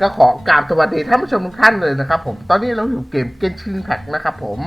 ก็ขอกราบสวัสดีท่านผู้ชมทุกท่านเลยนะครับผมตอนนี้เราอยู่เกมเกนชินแพ็กนะครับผม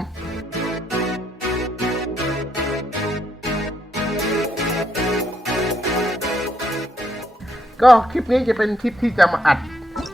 ก็คลิปนี้จะเป็นคลิปที่จะมาอัด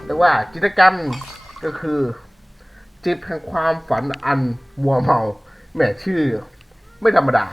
เรียกว่ากิจกรรมก็คือจิบแห่งความฝันอันมัวเมาแหมชื่อ ไม่ธรรมดา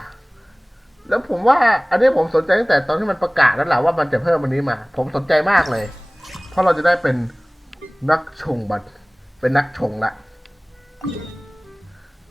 แล้วผมว่าอันนี้ผมสนใจตั้งแต่ตอนที่มันประกาศแล้วแหละว่ามันจะเพิ่มวันนี้มา ผมสนใจมากเลย เพราะเราจะได้เป็น นักชงบัตรเป็นนักชงละ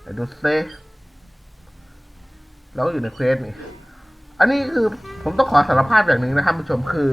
เดี๋ยวดูเซเราก็อยู่ในเควสนี่ อันนี้คือผมต้องขอสารภาพอย่างหนึ่งนะครับผู้ชมคือ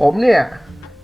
ผมเนี่ย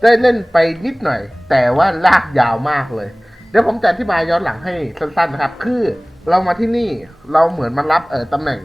ได้เล่นไปนิดหน่อย แต่ว่าลากยาวมากเลย เดี๋ยวผมจะอธิบายย้อนหลังให้สั้นๆนะครับ คือเรามาที่นี่เราเหมือนมารับเออตำแหน่ง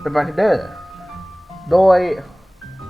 เป็นบาร์เทนเดอร์ โดย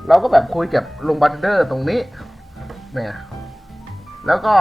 เราก็แบบคุยกับลุงบาร์เทนเดอร์ตรงนี้เนี่ย แล้วก็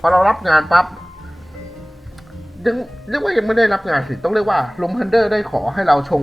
พอเรารับงานปั๊บยังเรียกว่ายังไม่ได้รับงานสิต้องเรียกว่าลุงบาร์เทนเดอร์ได้ขอให้เราชง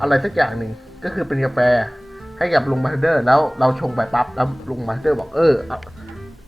อะไรสักอย่างหนึ่งก็คือเป็นกาแฟให้กับลุงบาเทนเดอร์ แล้วเราชงไปปั๊บแล้วลุงบาเทนเดอร์บอกเออ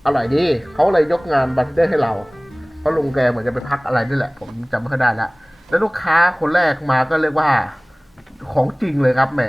อร่อยดีเขาเลยยกงานบาเทนเดอร์ให้เราเพราะลุงแกเหมือนจะไปพักอะไรนี่แหละ ผมจำไม่ค่อยได้ละแล้วลูกค้าคนแรกมาก็เรียกว่าของจริงเลยครับแหม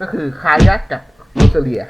ก็คือคายักกับลูเซเลีย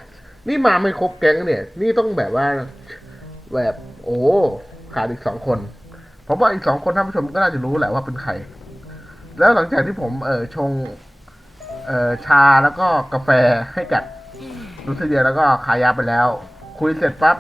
นี่มาไม่ครบแก๊งเนี่ย นี่ต้องแบบว่า แบบโอ้ขาดอีกสองคนผมว่าอีกสองคนท่านผู้ชมก็น่าจะรู้แหละว่าเป็นใคร แล้วหลังจากที่ผมเออชงเอ่อชาแล้วก็กาแฟให้กับลูเซเลียแล้วก็คายาไปแล้ว คุยเสร็จปั๊บ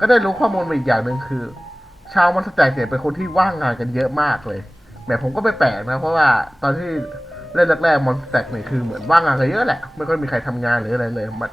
ก็ได้รู้ข้อมูลมาอีกอย่างหนึ่งคือ ชาวมอนสแตกเนี่ยเป็นคนที่ว่างงานกันเยอะมากเลยแบบผมก็ไม่แปลกนะ เพราะว่าตอนที่เล่นแรกๆมอนสแตกเนี่ยคือเหมือนว่างงานกันเยอะแหละ ไม่ค่อยมีใครทำงานหรืออะไรเลยมา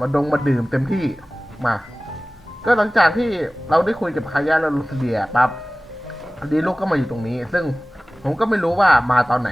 มาดงมาดื่มเต็มที่มา ก็หลังจากที่เราได้คุยกับคายาและลูซิเดียปั๊บดีลูกก็มาอยู่ตรงนี้ ซึ่งผมก็ไม่รู้ว่ามาตอนไหน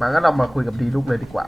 มางั้นเรามาคุยกับดีลูกเลยดีกว่า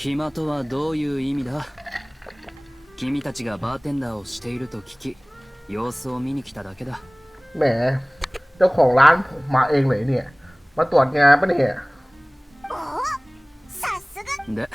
暇とはどういう意味だ君たちがバーテンダーをしていると聞き様子を見に来ただけだ แหม เจ้าของร้านผมมาเองเลยเนี่ย มาตรวจงานปะเนี่ย さすが で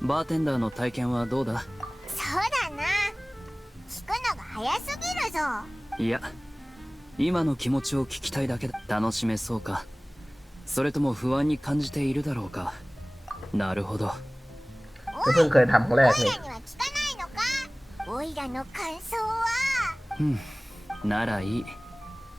バーテンダーの体験はどうだ？そうだな。聞くのが早すぎるぞ。いや今の気持ちを聞きたいだけだ。楽しめそうか。それとも不安に感じているだろうか。なるほど。おいらには聞かないのか？おいらの感想は？うん。ならいい。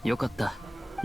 よかった。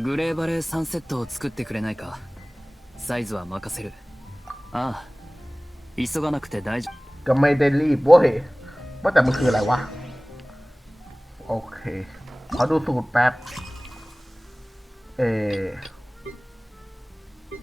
グレーバレーサンセットを作ってくれないか。サイズは任せる。ああ。 急がなくて大丈 ก็ไม่ได้รีบเว้ยว่าแต่มันคืออะไรวะ โอเค ขอดูสูตรแป๊บ เออ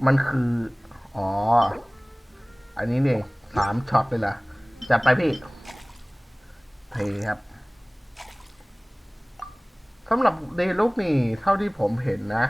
มันคือ อ๋อ อันนี้เนี่ยสามช็อตเลยล่ะจัดไปพี่เทครับสำหรับเดลุกนี่ เท่าที่ผมเห็นนะ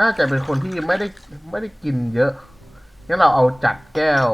น่าจะเป็นคนที่ไม่ได้ไม่ได้กินเยอะ งั้นเราเอาจัดแก้ว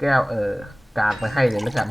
แก้วเออกากไปให้เลยแล้วกัน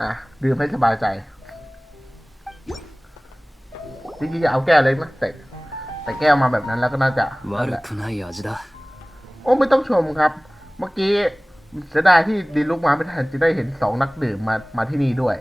อ่ะดื่มให้สบายใจ จริงๆจะเอาแก้วเล็กนะแต่แต่แก้วมาแบบนั้นแล้วก็น่าจะ 夫 นั่นแห 悪 ละ くない味だ โอ้ไม่ต้องชมครับ เมื่อกี้เสียดายที่ดีลุกมาไม่ทันจะได้เห็นสองนักดื่มมามาที่นี่ด้วย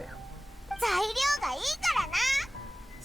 材料がいいからな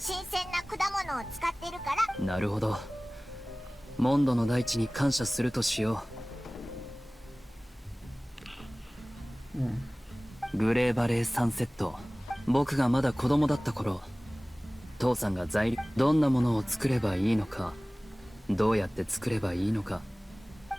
新鮮な果物を使ってるからなるほど モンドの大地に感謝するとしようんうグレーバレーサンセット僕がまだ子供だった頃父さんが材料どんなものを作ればいいのかどうやって作ればいいのか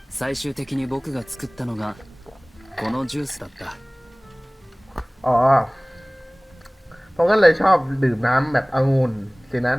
最終的に僕が作ったのがこのジュースだった อ๋อเพราะงั้นเลยชอบดื่มน้ำแบบองุ่นสินะ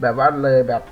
แบบว่าเลยแบบ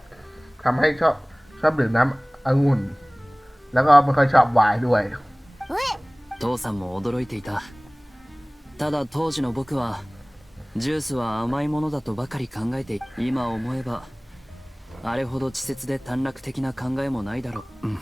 ทำให้ชอบชอบดื่มน้ำองุ่น แล้วก็ไม่ค่อยชอบไวน์ด้วย うえ父さんも驚いていたただ当時の僕はジュースは甘いものだとばかり考えてい今思えばあれほど稚拙で短絡的な考えもないだろう、うん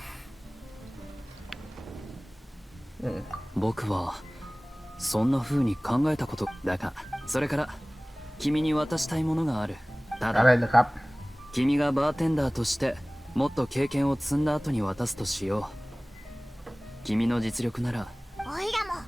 うん 僕はそんな風に考えたことだがそれから君に渡したいものがあるた อะ だ ไรเลยครับ 君がバーテンダーとしてもっと経験を積んだ後に渡すとしよう君の実力ならおいらも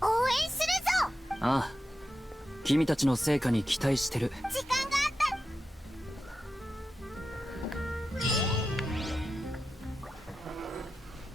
応援するぞああ君たちの成果に期待してる時間があった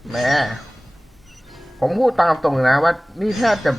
แหม่ผมพูดตามตรงนะว่านี่แทบจะ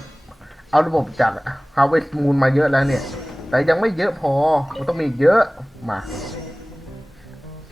เอาระบบจาก Harvest Moon มาเยอะแล้วเนี่ย แต่ยังไม่เยอะพอ มันต้องมีอีกเยอะ มา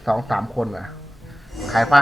สองสามคนเหรอใครปะ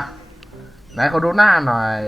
ไหนเขาดูหน้าหน่อย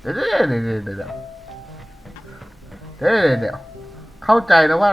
เดี๋ยวเดี๋ยวเดี๋ยวเดี๋ยวเดี๋ยวเข้าใจนะว่า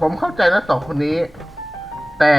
ผมเข้าใจนะสองคนนี้ แต่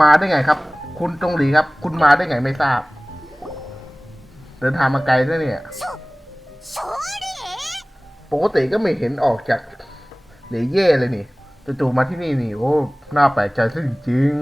มาได้ไงครับ คุณจงหลีครับ คุณมาได้ไงไม่ทราบ เดินทางมาไกลซะเนี่ยปกติก็ไม่เห็นออกจากเหลเย่เลยนี่ จู่ๆมาที่นี่นี่ โอ้ น่าแปลกใจซะจริง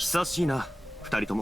久しいな二人とも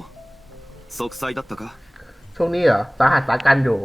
息災だったか ๆ ช่วงนี้เหรอ สาหัสสากันอยู่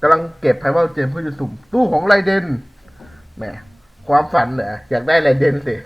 กำลังเก็บไพว่าเจมเพื่อจะสุ่ม ตู้ของไรเดนแหม ความฝันเหรออยากได้ไรเดนสิ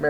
แหม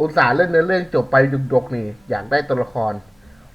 อุตส่าห์เล่นเนื้อเรื่องจบไปดุกๆนี่ อยากได้ตัวละคร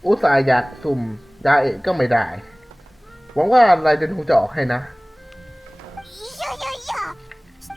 อุตส่าห์อยากสุ่มยาเอกก็ไม่ได้ หวังว่าไรเดนคงจะออกให้นะ いやいやいや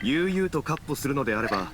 悠々と闊歩するのであれば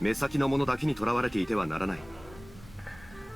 目先のものだけにとらわれていてはならない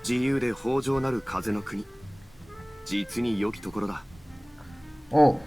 自由で豊穣なる風の国実に良きところだ โอ้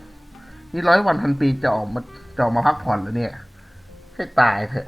นี่ร้อยวันพันปีจะออกมาจะออกมาพักผ่อนแล้วเนี่ย ให้ตายเถอะ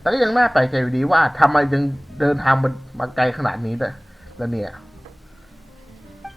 แต่ก็ยังน่าแปลกใจอยู่ดีว่าทำไมยังเดินทางมามาไกลขนาดนี้เลยแล้วเนี่ย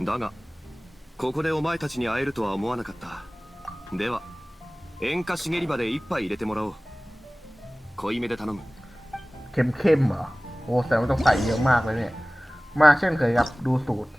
だがここでお前たちに会えるとは思わなかったでは 演歌茂り場で一杯入れてもらおう濃いめで頼む เข้มเข้มๆเหรอ โอ้แสดงว่าต้องใส่เยอะมากเลยเนี่ย มาเช่นเคยครับ ดูสูตร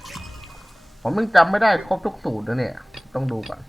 ผมยังจำไม่ได้ครบทุกสูตรนะเนี่ย ต้องดูก่อน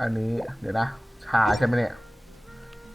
อันนี้ เดี๋ยวนะ ชาใช่ไหมเนี่ย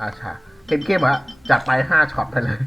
อาชา เข้มเข้มๆอะจัดไปห้าช็อตไปเลย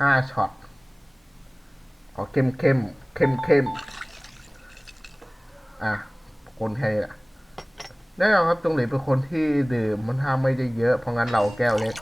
ห้าช็อต ขอเข้มเข้มเข้มเข้มๆ อ่ะ คนให้อะ แน่นอนครับจงหลีเป็นคนที่ดื่มมันห้ามไม่ได้เยอะ เพราะงั้นเราแก้วเล็ก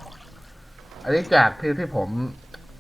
อันนี้จากที่ที่ผม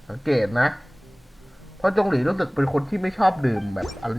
สังเกตนะ เพราะจงหลีรู้สึกเป็นคนที่ไม่ชอบดื่มแบบอะไร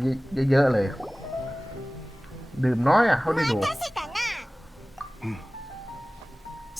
เยอะๆเลย ดื่มน้อยอ่ะเขาได้ดู 待たせたな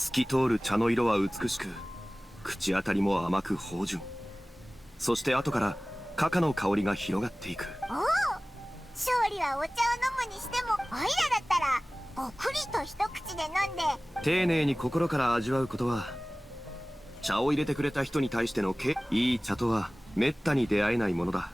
透き通る茶の色は美しく口当たりも甘く芳醇そして後からカカの香りが広がっていくおお 勝利はお茶を飲むにしてもおいらだったらごくりと一口で飲んで。丁寧に心から味わうことは茶を入れてくれた人に対してのけいい茶とはめったに出会えないものだ。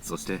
そして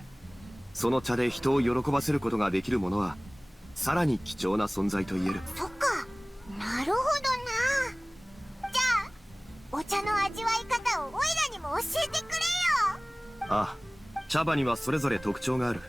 その茶で人を喜ばせることができるものはさらに貴重な存在と言える。そっかなるほどな。じゃあお茶の味わい方をおいらにも教えてくれよ。ああ茶葉にはそれぞれ特徴がある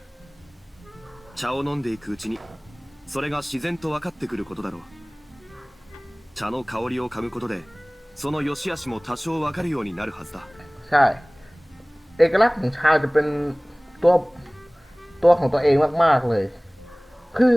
茶を飲んでいくうちにそれが自然と分かってくることだろう茶の香りを嗅ぐことでその良し悪しも多少分かるようになるはずだ ใช่ เอกลักษณ์ของชาจะเป็นตัวตัวของตัวเองมากๆเลย คือ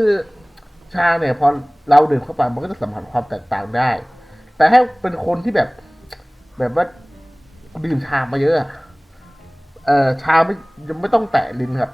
ชาเนี่ยพอเราดื่มเข้าไปมันก็จะสัมผัสความแตกต่างได้ แต่ถ้าเป็นคนที่แบบ แบบว่าดื่มชามาเยอะอะ เออชาไม่ยังไม่ต้องแตะลิ้นครับ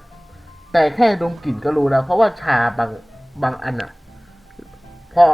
แต่แค่ดมกลิ่นก็รู้แล้ว เพราะว่าชาบางบางอันอ่ะ พอ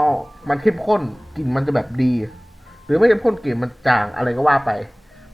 มันเข้มข้นกลิ่นมันจะแบบดี หรือไม่เข้มข้นกลิ่นมันจางอะไรก็ว่าไป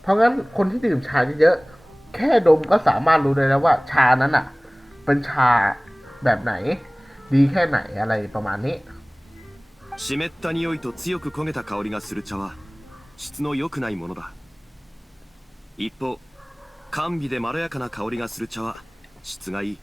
เพราะงั้นคนที่ดื่มชาเยอะๆแค่ดมก็สามารถรู้ได้แล้วว่า ชานั้นอ่ะ เป็นชาแบบไหน ดีแค่ไหนอะไรประมาณนี้ 湿った匂いと強く焦げた香りがする茶は質の良くないものだ一方 甘美でまろやかな香りがする茶は質がいい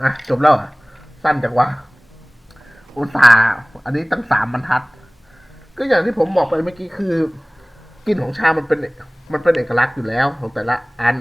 อ่ะจบแล้วเหรอ่ะ สั้นจังวะ อุตส่าห์อันนี้ตั้งสามบรรทัด ก็อย่างที่ผมบอกไปเมื่อกี้คือกลิ่นของชามันเป็นมันเป็นเอกลักษณ์อยู่แล้วของแต่ละอัน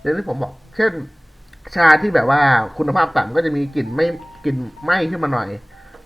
อย่างที่ผมบอก เช่น ชาที่แบบว่าคุณภาพต่ำก็จะมีกลิ่นไม่กลิ่นไหม้ขึ้นมาหน่อย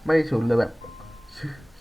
ไม่ฉุนเลยแบบ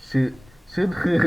ชื้อชื้นคือ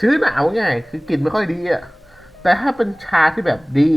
ชื้นหนาวง่ายคือกลิ่นไม่ค่อยดีอะแต่ถ้าเป็นชาที่แบบดี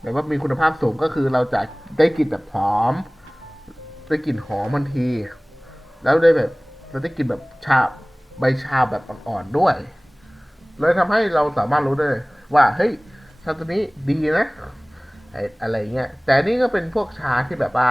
แบบว่ามีคุณภาพสูงก็คือเราจะได้กลิ่นแบบหอม ได้กลิ่นหอมทันที แล้วได้แบบเราได้กลิ่นแบบชาใบชาแบบอ่อนๆด้วยเลยทำให้เราสามารถรู้ได้ว่าเฮ้ยชาตัวนี้ดีนะไออะไรเงี้ยแต่นี่ก็เป็นพวกชาที่แบบว่า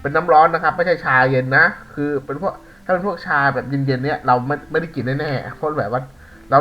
เป็นน้ำร้อนนะครับ ไม่ใช่ชาเย็นนะ คือเป็นพวกถ้าเป็นพวกชาแบบเย็นๆเนี้ยเราไม่ไม่ได้กินแน่ๆเพราะแบบว่า เรา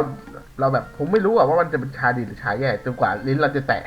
เราแบบผมไม่รู้อะว่ามันจะเป็นชาดีหรือชาแย่จนกว่าลิ้นเราจะแตะ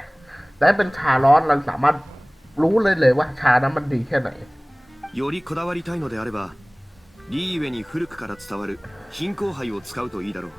แต่ถ้าเป็นชาร้อนเราสามารถรู้เลยเลยว่าชานั้นมันดีแค่ไหน よりこだわりたいのであればリーウェに古くから伝わる品香杯を使うといいだろう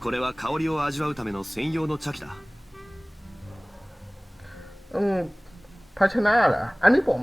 これは香りを味わうための専用の茶器だ อืมภาชนะเหรอ อันนี้ผม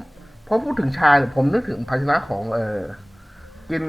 พอพูดถึงชาเนี่ยผมนึกถึงภาชนะของเออกิน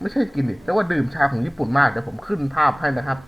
ไม่ใช่กินดิแต่ว่าดื่มชาของญี่ปุ่นมากเดี๋ยวผมขึ้นภาพให้นะครับ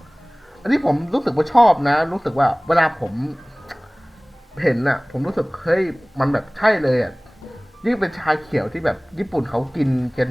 อันนี้ผมรู้สึกว่าชอบนะ รู้สึกว่า เวลาผมเห็นน่ะ ผมรู้สึกเฮ้ยมันแบบใช่เลยอ่ะยิ่งเป็นชาเขียวที่แบบญี่ปุ่นเขากินกัน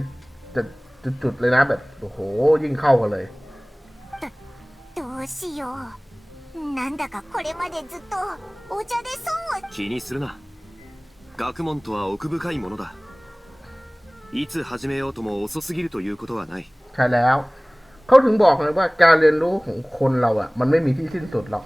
จะจุดๆเลยนะ แบบโอ้โห ยิ่งเข้ากันเลย どうしようなんだかこれまでずっとお茶で損を気にするな学問とは奥深いものだ いつ始めようとも遅すぎるということはない ใช่แล้ว เขาถึงบอกเลยว่าการเรียนรู้ของคนเราอ่ะ มันไม่มีที่สิ้นสุดหรอก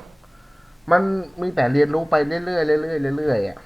มันมีแต่เรียนรู้ไปเรื่อยๆเรื่อยๆเรื่อยๆอ่ะ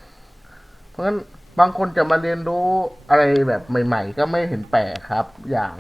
เพราะฉะนั้นบางคนจะมาเรียนรู้อะไรแบบใหม่ ๆ ก็ไม่เห็นแปลกครับ อย่าง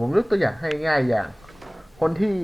ผมยกตัวอย่างให้ง่ายอย่าง คนที่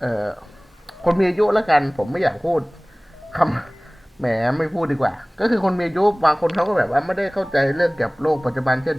เอ่อ คนมีอายุแล้วกัน ผมไม่อยากพูดคำ แหมไม่พูดดีกว่า ก็คือคนมีอายุบางคนเขาก็แบบว่าไม่ได้เข้าใจเรื่องเกี่ยวกับโลกปัจจุบันเช่น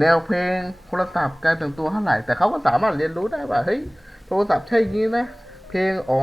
แนวเพลงโทรศัพท์การแต่งตัวเท่าไหร่แต่เขาก็สามารถเรียนรู้ได้ว่าเฮ้ยโทรศัพท์ใช่งี้นะเพลงอ๋อ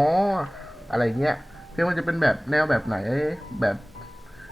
อะไรเงี้ยเพลงมันจะเป็นแบบแนวแบบไหนแบบ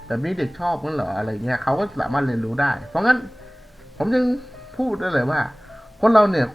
แบบนี้เด็กชอบงั้นเหรออะไรเงี้ยเขาก็สามารถเรียนรู้ได้ เพราะงั้น ผมจึงพูดได้เลยว่า คนเราเนี่ย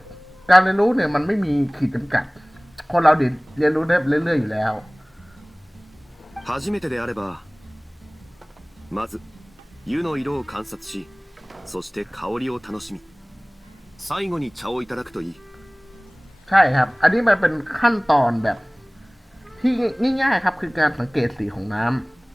การเรียนรู้เนี่ยมันไม่มีขีดจำกัด คนเราเดี๋ยวเรียนรู้ได้เรื่อยๆอยู่แล้ว 初めてであればまず湯の色を観察しそして香りを楽しみ最後に茶をいただくといい ใช่ครับ อันนี้มันเป็นขั้นตอนแบบ ที่ง่ายๆครับ คือการสังเกตสีของน้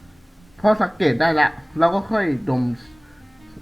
ำพอสังเกตได้แล้วเราก็ค่อยดม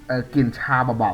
เอ่อกลิ่นชาเบา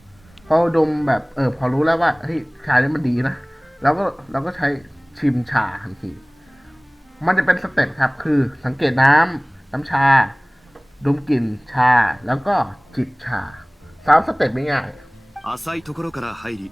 ๆพอดมแบบ เออ พอรู้แล้วว่าเฮ้ยชานี้มันดีนะเราก็เราก็ใช้ชิมชาทันที มันจะเป็นสเต็ปครับ คือสังเกตน้ำน้ำชา ดมกลิ่นชา แล้วก็จิบชาสามสเต็ปง่าย 浅いところから入り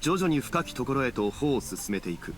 徐々に深きところへと歩を進めていく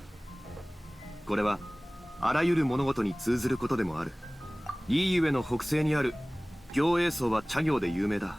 これはあらゆる物事に通ずることでもあるリーユエの北西にある行栄荘は茶業で有名だ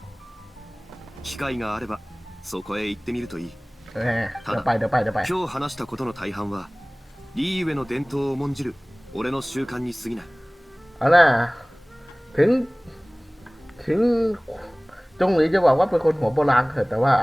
機会があればそこへ行ってみるといい ๆเออเดี๋ยวไปเดี๋ยวไปเดี๋ยวไป 今日話したことの大半はリーユエの伝統を重んじる 俺の習慣に過ぎない เอาล่ะถึง ถึง จงหลีจะบอกว่าเป็นคนหัวโบราณเถอะแต่ว่า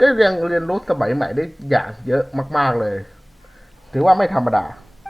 ก็ยังเรียนรู้สมัยใหม่ได้อย่างเยอะมาก ๆ เลย ถือว่าไม่ธรรมดา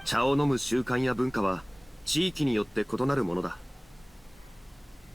茶を飲む習慣や文化は地域によって異なるものだ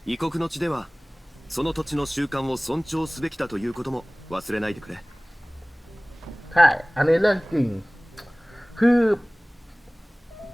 異国の地ではその土地の習慣を尊重すべきだということも忘れないでくれ ใช่ อันนี้เรื่องจริง คือ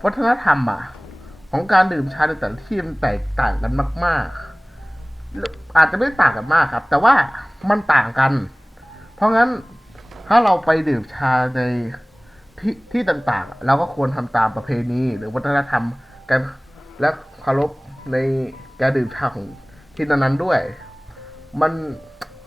วัฒนธรรมอะ ของการดื่มชาในแต่ละที่มันแตกต่างกันมาก ๆ อาจจะไม่ต่างกันมากครับ แต่ว่ามันต่างกัน เพราะงั้นถ้าเราไปดื่มชาในที่ที่ต่างๆ เราก็ควรทำตามประเพณีหรือวัฒนธรรมกันและเคารพในการดื่มชาของที่นั้นๆด้วย มัน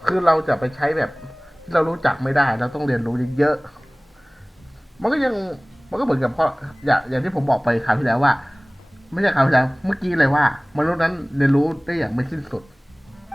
คือเราจะไปใช้แบบที่เรารู้จักไม่ได้ เราต้องเรียนรู้เยอะๆมันก็ยัง มันก็เหมือนกับพ่ออย่างอย่างที่ผมบอกไปคราวที่แล้วว่า ไม่ใช่คราวที่แล้วเมื่อกี้เลยว่า มนุษย์นั้นเรียนรู้ได้อย่างไม่สิ้นสุด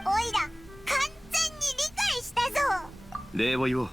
おいら完全に理解したぞ礼を言おう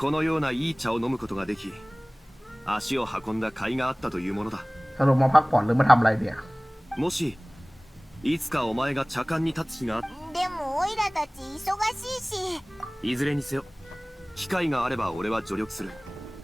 このようないい茶を飲むことができ足を運んだ甲斐があったというものだ สรุปมาพักผ่อนหรือมาทำอะไรเนี่ย もしいつかお前が茶館に立つ日があっでもおいらたち忙しいしいずれにせよ機会があれば俺は助力する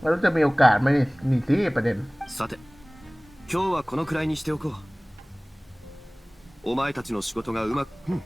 ไม่รู้จะมีโอกาสไหมนี่นี่สิประเด็น さて今日はこのくらいにしておこうお前たちの仕事がうまくうん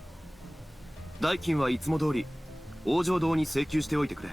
代金はいつも通り往生堂に請求しておいてくれ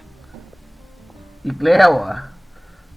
อีกแล้วเหรอ่ะ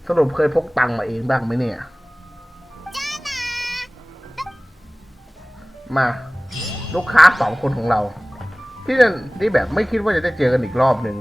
สรุปเคยพกตังค์มาเองบ้างไหมเนี่ย มา ลูกค้าสองคนของเรา ที่นั่นที่แบบไม่คิดว่าจะได้เจอกันอีกรอบหนึ่ง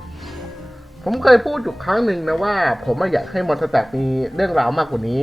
ผมเคยพูดอยู่ครั้งหนึ่งนะว่า ผมอะอยากให้มอนสแต็กมีเรื่องราวมากกว่านี้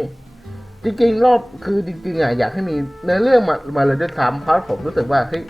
จริงๆ รอบคือจริงๆอะอยากให้มีเนื้อเรื่องมามาเลยด้วยซ้ำเพราะผมรู้สึกว่าเฮ้ย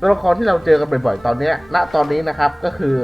ตัวละครที่เราเจอกันบ่อยๆตอนเนี้ยณตอนนี้นะครับก็คือ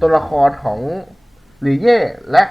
ตัวละครของหลีเย่และ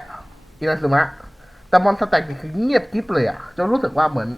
อินาซึมะแต่มอนสแต็กนี่คือเงียบกริบเลยอะจนรู้สึกว่าเหมือน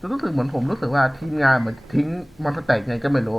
จนรู้สึกเหมือนผมรู้สึกว่าทีมงานเหมือนทิ้งมอนสแต็กไงก็ไม่รู้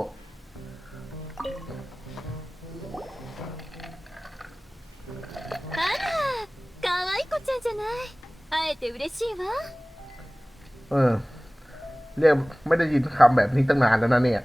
会えて嬉しいわ เออเรียกไม่ได้ยินคำแบบนี้ตั้งนานแล้วนะเนี่ย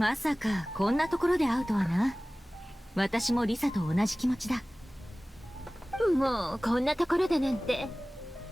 まさかこんなところで会うとはな私もリサと同じ気持ちだもうこんなところだなんて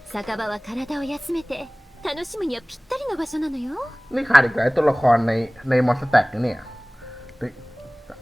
酒場は体を休めて楽しむにはぴったりの場所なのよ นี่ขาดอีกหลายตัวละครในในมอนสแต็กนะเนี่ยแต่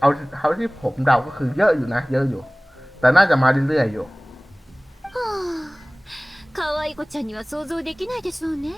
เอาเอาที่ผมเดาก็คือเยอะอยู่นะ เยอะอยู่ แต่น่าจะมาเรื่อยๆอยู่ はあ可 愛い子ちゃんには想像できないでしょうね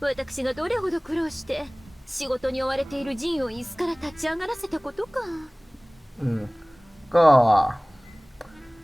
私がどれほど苦労して仕事に追われているジンを椅子から立ち上がらせたことか อืม ก็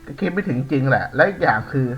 ก็คิดไม่ถึงจริงแหละ และอีกอย่างคือ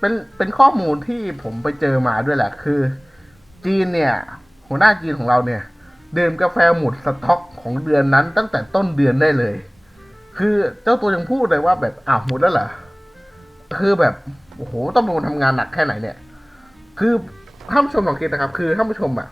เป็นเป็นข้อมูลที่ผมไปเจอมาด้วยแหละ คือ จีนเนี่ย หัวหน้าจีนของเราเนี่ยดื่มกาแฟหมดสต็อกของเดือนนั้น ตั้งแต่ต้นเดือนได้เลย คือเจ้าตัวยังพูดเลยว่าแบบอ้าวหมดแล้วเหรอ คือแบบ โอ้โหต้องเป็นคนทำงานหนักแค่ไหนเนี่ย คือท่านผู้ชมลองคิดนะครับ คือท่านผู้ชมอะ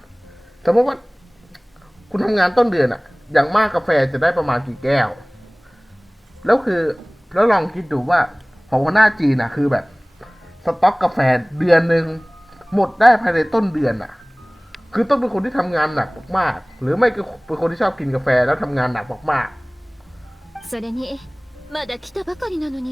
สมมติว่า คุณทำงานต้นเดือนอะอย่างมากกาแฟจะได้ประมาณกี่แก้ว แล้วคือ แล้วลองคิดดูว่าของหัวหน้าจีนอะคือแบบ สต็อกกาแฟเดือนหนึ่งหมดได้ภายในต้นเดือนอะคือต้องเป็นคนที่ทำงานหนักมากๆหรือไม่ก็เป็นคนที่ชอบกินกาแฟแล้วทำงานหนักมาก それにまだ来たばかりなのに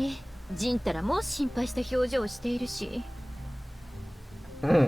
ジンったらもう心配した表情をしているしๆอืม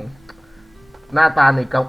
หน้าตานี่ก็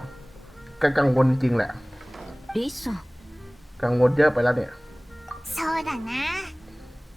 ก็กังวลจริงแหละ リサ กังวลเยอะไปแล้วเนี่ย そうだな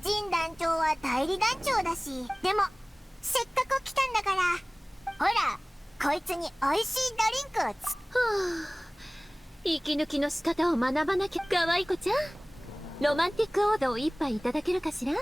ジン団長は代理団長だしでもせっかく来たんだからほらこいつに美味しいドリンクをつはあ息抜きの仕方を学ばなきゃ可愛い子ちゃんロマンティックオードを一杯いただけるかしら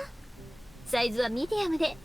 サイズはミディアムで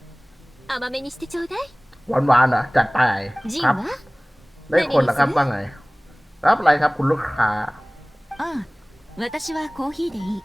甘めにしてちょうだい หวานๆอ่ะ จัดไป ジン ครับ は ได้คนละครับว่าไง รับอะไรครับคุณลูกค้า ああ私はコーヒーでいい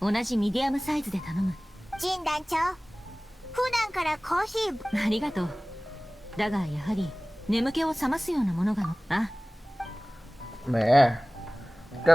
同じミディアムサイズで頼むジン団長普段からコーヒーありがとうだがやはり眠気を覚ますようなものがのあ แหมก็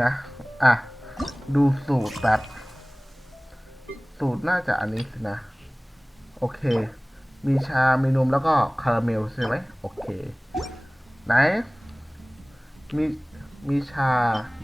นะ อ่ะ ดูสูตรแบบ สูตรน่าจะอันนี้สินะ โอเค มีชา มีนมแล้วก็คาราเมลใช่ไหมโอเค ไหน มีมีชา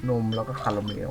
นมแล้วก็คาราเมล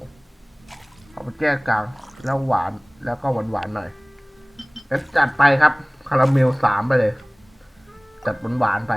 เอาไปแก้กลางแล้วหวานแล้วก็หวานหวานๆหน่อยงั้นจัดไปครับ คาราเมลสามไปเลย จัดหวานหวานไป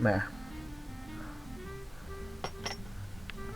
แหม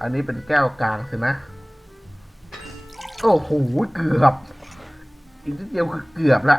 อันนี้เป็นแก้วกลางใช่ไหม โอ้โหเกือบ อีกนิดเดียวคือเกือบละ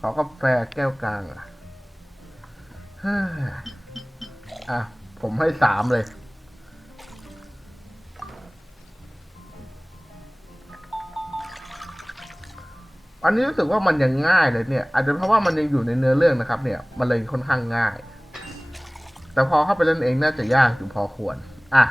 ขอกาแฟแก้วกลางอะอะ ผมให้สามเลย อันนี้รู้สึกว่ามันยังง่ายเลยเนี่ย อาจจะเพราะว่ามันยังอยู่ในเนื้อเรื่องนะครับ เนี่ย มันเลยค่อนข้างง่าย แต่พอเข้าไปเล่นเองน่าจะยากอยู่พอควร อะ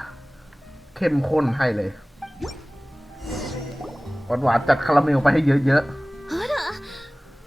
เข้มข้นให้เลย หวานๆจัดคาราเมลไปให้เยอะ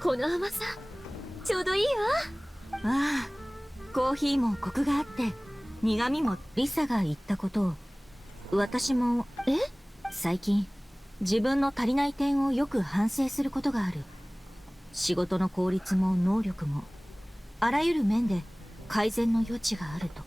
この甘さちょうどいいわああコーヒーもコクがあって苦味もリサが言ったことを私もえ最近自分の足りない点をよく反省することがある仕事の効率も能力もあらゆる面で改善の余地があると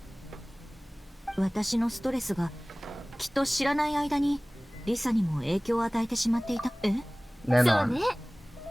私のストレスが きっと知らない間にリサにも影響を与えてしまっていたえๆ แน่น そ อน うね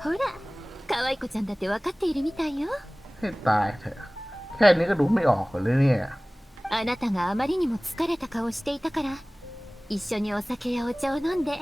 ほら可愛い子ちゃんだって分かっているみたいよ ให้ตายเถอะ แค่นี้ก็ดูไม่ออกเลยเนี่ย あなたがあまりにも疲れた顔していたから一緒にお酒やお茶を飲んで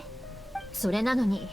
それなのに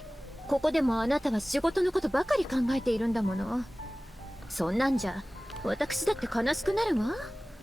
ここでもあなたは仕事のことばかり考えているんだもの そんなんじゃ私だって悲しくなるわ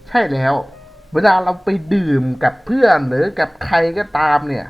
ใช่แล้ว เวลาเราไปดื่มกับเพื่อนหรือกับใครก็ตามเนี่ย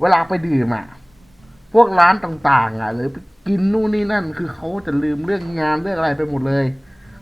เวลาไปดื่มอะ พวกร้านต่างๆ อะ หรือไปกินนู่นนี่นั่น คือเขาจะลืมเรื่องงานเรื่องอะไรไปหมดเลย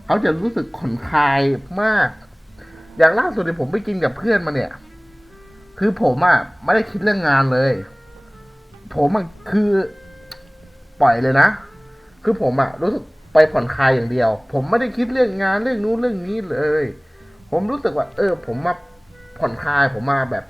เขาจะรู้สึกผ่อนคลายมาก อย่างล่าสุดที่ผมไปกินกับเพื่อนมาเนี่ย คือผมอะไม่ได้คิดเรื่องงานเลย ผมอะคือปล่อยเลยนะ คือผมอะรู้สึกไปผ่อนคลายอย่างเดียว ผมไม่ได้คิดเรื่องงานเรื่องนู้นเรื่องนี้เลย ผมรู้สึกว่า เออ ผมมาผ่อนคลาย ผมมาแบบ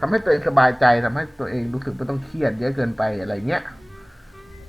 ทำให้ตัวเองสบายใจทำให้ตัวเองรู้สึกไม่ต้องเครียดเยอะเกินไปอะไรเงี้ย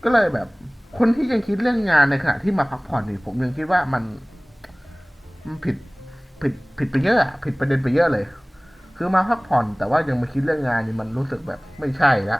ก็เลยแบบ คนที่ยังคิดเรื่องงานในขณะที่มาพักผ่อนนี่ผมยังคิดว่ามัน มันผิดผิดผิดไปเยอะอะผิดประเด็นไปเยอะเลย คือมาพักผ่อน แต่ว่ายังมาคิดเรื่องงานนี่มันรู้สึกแบบไม่ใช่ละ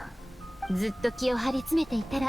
ずっと気を張り詰めていたら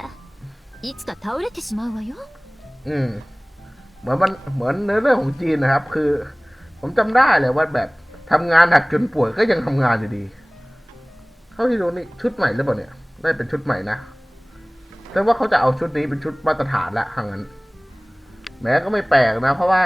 いつか倒れてしまうわよ อืม เหมือนมันเหมือนเนื้อเรื่องของจีนนะครับ คือ ผมจำได้เลยว่าแบบทำงานหนักจนป่วยก็ยังทำงานอยู่ดีเท่าที่รู้นี่ชุดใหม่หรือเปล่าเนี่ย ได้เป็นชุดใหม่นะแต่ว่าเขาจะเอาชุดนี้เป็นชุดมาตรฐานละทางนั้น แม้ก็ไม่แปลกนะ เพราะว่า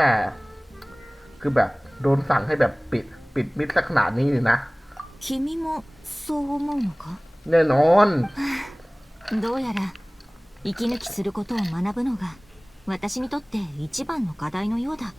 คือแบบโดนสั่งให้แบบปิด ปิดมิดสักขนาดนี้เลยนะ 君もそう思うのか แน่นอน どうやら息抜きすることを学ぶのが私にとって一番の課題のようだ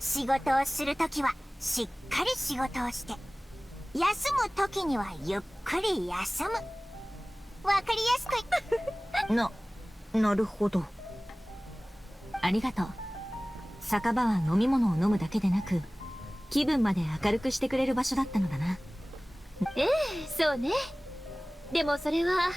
仕事をするときはしっかり仕事をして休むときにはゆっくり休む。わかりやすく。言 ななるほど。ありがとう。酒場は飲み物を飲むだけでなく気分まで明るくしてくれる場所だったのだな。ええそうね。でもそれは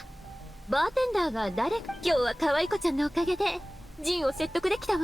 バーテンダーが誰今日は可愛い子ちゃんのおかげでジンを説得できたわ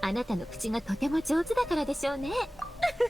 あなたの口がとても上手だからでしょうね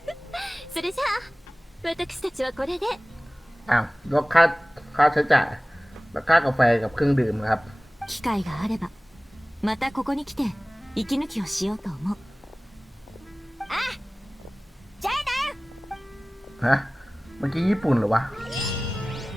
それじゃあ私たちはこれで อ้าวลดค่าค่าใช้จ่ายแล้วค่ากาแฟกับเครื่องดื่มนะครับ 機会があればまたここに来て息抜きをしようと思うじゃあ ฮะเมื่อกี้ญี่ปุ่นเหรือวะ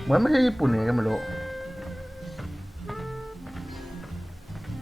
เหมือนไม่ใช่ญี่ปุ่นยังไงก็ไม่รู้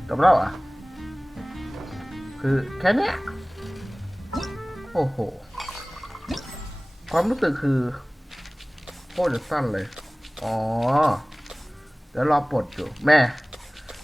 จบแล้วเหรอ่ะ คือแค่เนี้ยโอ้โห ความรู้สึกคือโคตรจะสั้นเลย อ๋อ เดี๋ยวรอปลดอยู่ แม่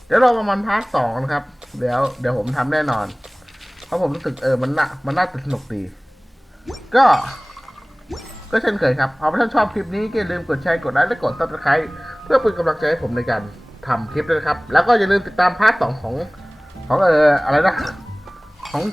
เดี๋ยวรอประมาณพาร์ทสองนะครับ เดี๋ยวเดี๋ยวผมทำแน่นอน เพราะผมรู้สึกเออมันน่ามันน่าจะสนุกดี ก็ ก็เช่นเคยครับเอาถ้าชอบคลิปนี้ก็อย่าลืมกดแชร์กดไลค์และกด subscribe เพื่อเป็นกำลังใจให้ผมในการทำคลิปด้วยนะครับ แล้วก็อย่าลืมติดตามพาร์ทสองของของเอออะไรนะ ของ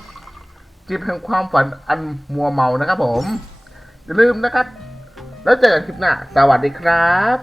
จิบแห่งความฝันอันมัวเมานะครับผม อย่าลืมนะครับ แล้วเจอกันคลิปหน้า สวัสดีครับ